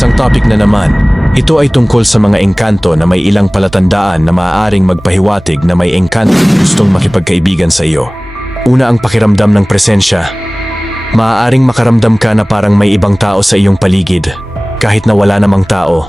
Isang topic na naman. Ito ay tungkol sa mga engkanto na may ilang palatandaan na maaaring magpahiwatig na may engkanto gustong makipagkaibigan sa iyo. Una ang pakiramdam ng presensya. Maaaring makaramdam ka na parang may ibang tao sa iyong paligid, kahit na wala namang tao.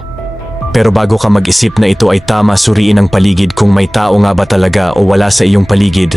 Pero bago ka mag-isip na ito ay tama, suriin ang paligid kung may tao nga ba talaga o wala sa iyong paligid.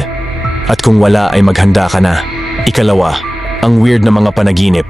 At kung wala ay maghanda ka na. Ikalawa, ang weird na mga panaginip.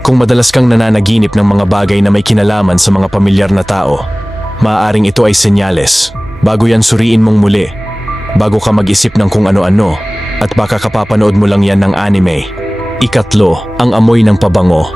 Kung madalas kang nananaginip ng mga bagay na may kinalaman sa mga pamilyar na tao, maaaring ito ay senyales. Bago yan suriin mong muli. Bago ka mag-isip ng kung ano-ano. At baka kapapanood mo lang yan ng anime. Ikatlo, ang amoy ng pabango.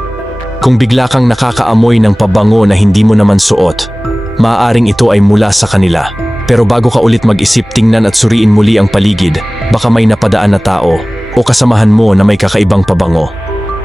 Kung bigla kang nakakaamoy ng pabango na hindi mo naman suot, maaaring ito ay mula sa kanila. Pero bago ka ulit mag-isip tingnan at suriin muli ang paligid, baka may napadaan na tao o kasamahan mo na may kakaibang pabango.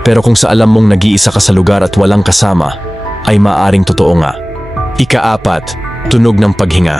Pero kung sa alam mong nag-iisa ka sa lugar at walang kasama, ay maaaring totoo nga. Ikaapat, tunog ng paghinga.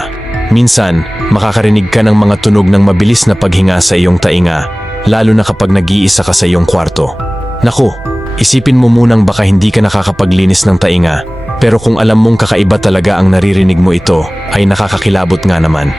Minsan, makakarinig ka ng mga tunog ng mabilis na paghinga sa iyong tainga, lalo na kapag nag-iisa ka sa iyong kwarto. Naku, isipin mo munang baka hindi ka nakakapaglinis ng tainga, pero kung alam mong kakaiba talaga ang naririnig mo ito, ay nakakakilabot nga naman.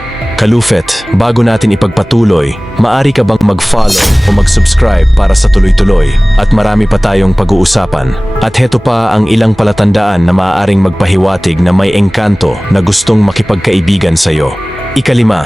Kalufet, bago natin ipagpatuloy, maari ka bang mag-follow o mag-subscribe para sa tuloy-tuloy at marami pa tayong pag-uusapan. At heto pa ang ilang palatandaan na maaaring magpahiwatig na may engkanto na gustong makipagkaibigan sa iyo. Ikalima,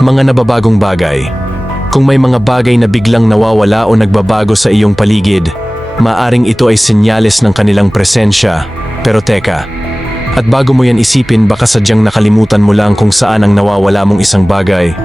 mga nababagong bagay. Kung may mga bagay na biglang nawawala o nagbabago sa iyong paligid, maaring ito ay senyales ng kanilang presensya. Pero teka, at bago mo yan isipin baka sadyang nakalimutan mo lang kung saan ang nawawala mong isang bagay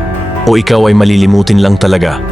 o ikaw ay malilimutin lang talaga.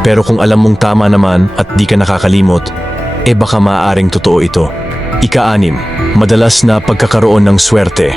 Pero kung alam mong tama naman at di ka nakakalimot, eh baka maaaring totoo ito. Ika-anim, madalas na pagkakaroon ng swerte.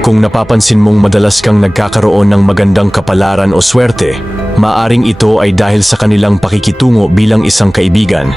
Kung napapansin mong madalas kang nagkakaroon ng magandang kapalaran o swerte, maaring ito ay dahil sa kanilang pakikitungo bilang isang kaibigan.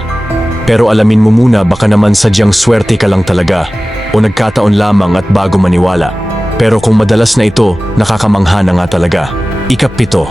Pero alamin mo muna baka naman sadyang swerte ka lang talaga o nagkataon lamang at bago maniwala. Pero kung madalas na ito, nakakamangha na nga talaga. Ikapito,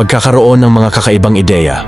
pagkakaroon ng mga kakaibang ideya.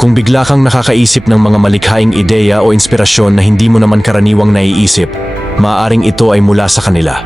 Kung bigla kang nakakaisip ng mga malikhaing ideya o inspirasyon na hindi mo naman karaniwang naiisip, maaaring ito ay mula sa kanila.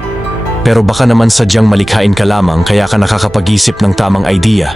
Pero baka naman sadyang malikhain ka lamang kaya ka nakakapag-isip ng tamang idea.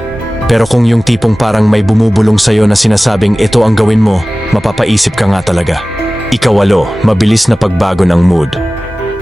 Pero kung yung tipong parang may bumubulong sa'yo na sinasabing ito ang gawin mo, mapapaisip ka nga talaga. Ikawalo, mabilis na pagbago ng mood.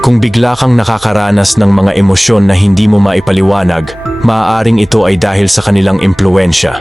Kung bigla kang nakakaranas ng mga emosyon na hindi mo maipaliwanag, maaaring ito ay dahil sa kanilang impluensya.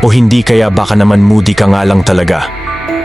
O hindi kaya baka naman moody ka nga lang talaga.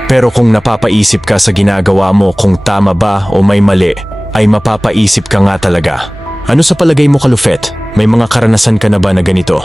Pero kung napapaisip ka sa ginagawa mo kung tama ba o may mali, ay mapapaisip ka nga talaga. Ano sa palagay mo kalufet? May mga karanasan ka na ba na ganito?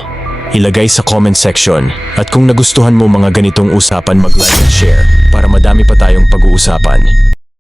Ilagay sa comment section. At kung nagustuhan mo mga ganitong usapan, mag-like at share para madami pa tayong pag-uusapan.